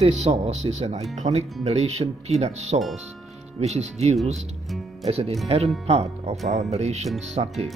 Satay sauce is an iconic Malaysian peanut sauce which is used as an inherent part of our Malaysian satay.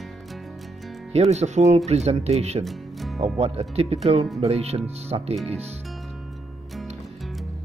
Here is a full presentation of what a typical Malaysian satay is.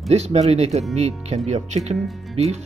This marinated meat can be of chicken, beef,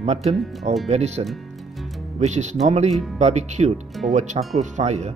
mutton or venison which is normally barbecued over charcoal fire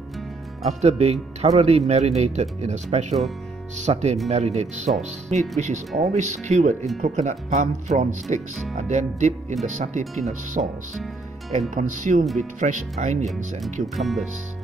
after being thoroughly marinated in a special satay marinade sauce. Meat which is always skewered in coconut palm frond sticks are then dipped in the satay peanut sauce and consumed with fresh onions and cucumbers.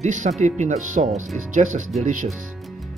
This satay peanut sauce is just as delicious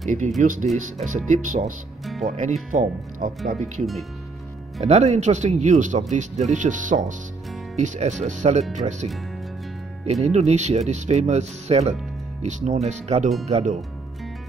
if you use this as a dip sauce for any form of barbecue meat. Another interesting use of this delicious sauce is as a salad dressing. In Indonesia, this famous salad is known as gado-gado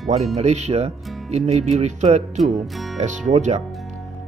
while in Malaysia it may be referred to as rojak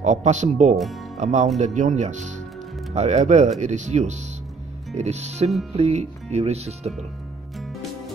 or pasembur among the Nyonyas. However it is used, it is simply irresistible.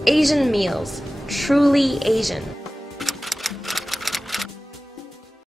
Asian meals, truly Asian.